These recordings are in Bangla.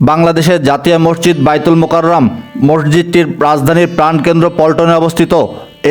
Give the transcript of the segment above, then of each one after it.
বাংলাদেশের জাতীয় মসজিদ বাইতুল মোকাররম মসজিদটির রাজধানীর প্রাণকেন্দ্র পল্টনে অবস্থিত।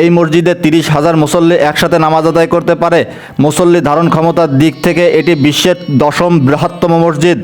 এই মসজিদে তিরিশ হাজার মুসল্লি একসাথে নামাজ আদায় করতে পারে। মুসল্লি ধারণ ক্ষমতার দিক থেকে এটি বিশ্বের দশম বৃহত্তম মসজিদ।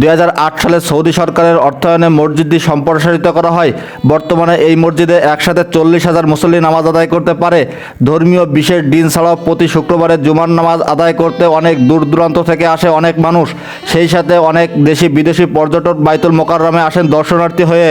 দু হাজার আট সালে সৌদি সরকারের অর্থায়নে মসজিদটি সম্প্রসারিত করা হয়। বর্তমানে এই মসজিদে একসাথে চল্লিশ হাজার মুসল্লি নামাজ আদায় করতে পারে। ধর্মীয় বিশেষ দিন ছাড়াও প্রতি শুক্রবারে জুমার নামাজ আদায় করতে অনেক দূর দূরান্ত থেকে আসে অনেক মানুষ। সেই সাথে অনেক দেশি বিদেশি পর্যটক বাইতুল মোকাররমে আসেন দর্শনার্থী হয়ে।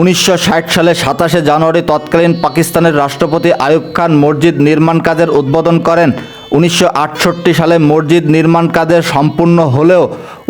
উনিশশো ষাট সালে সাতাশে জানুয়ারি তৎকালীন পাকিস্তানের রাষ্ট্রপতি আয়ুব খান মসজিদ নির্মাণ কাজের উদ্বোধন করেন। উনিশশো আটষট্টি সালে মসজিদ নির্মাণ কাজের সম্পূর্ণ হলেও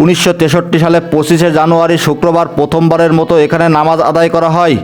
উনিশশো তেষট্টি সালে পঁচিশে জানুয়ারি শুক্রবার প্রথমবারের মতো এখানে নামাজ আদায় করা হয়।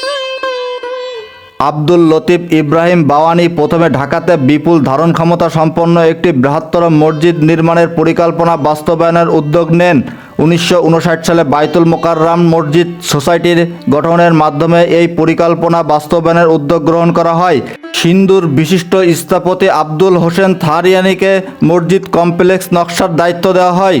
আব্দুল লতিফ ইব্রাহিম বাওয়ানি প্রথমে ঢাকাতে বিপুল ধারণ ক্ষমতা সম্পন্ন একটি বৃহত্তর মসজিদ নির্মাণের পরিকল্পনা বাস্তবায়নের উদ্যোগ নেন। উনিশশো উনষাট সালে বাইতুল মোকাররাম মসজিদ সোসাইটির গঠনের মাধ্যমে এই পরিকল্পনা বাস্তবায়নের উদ্যোগ গ্রহণ করা হয়। সিন্ধুর বিশিষ্ট স্থাপতি আব্দুল হোসেন থারিয়ানিকে মসজিদ কমপ্লেক্স নকশার দায়িত্ব দেওয়া হয়।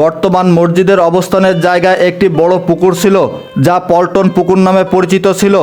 বর্তমান মসজিদের অবস্থানের জায়গায় একটি বড় পুকুর ছিল, যা পল্টন পুকুর নামে পরিচিত ছিল।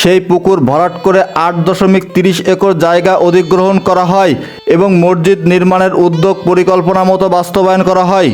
সেই পুকুর ভরাট করে আট দশমিক তিরিশ একর জায়গা অধিগ্রহণ করা হয় এবং মসজিদ নির্মাণের উদ্যোগ পরিকল্পনা মতো বাস্তবায়ন করা হয়।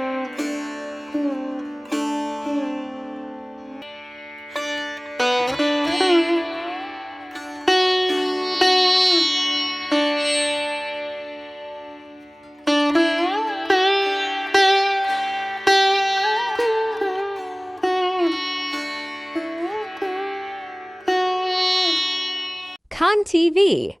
TV.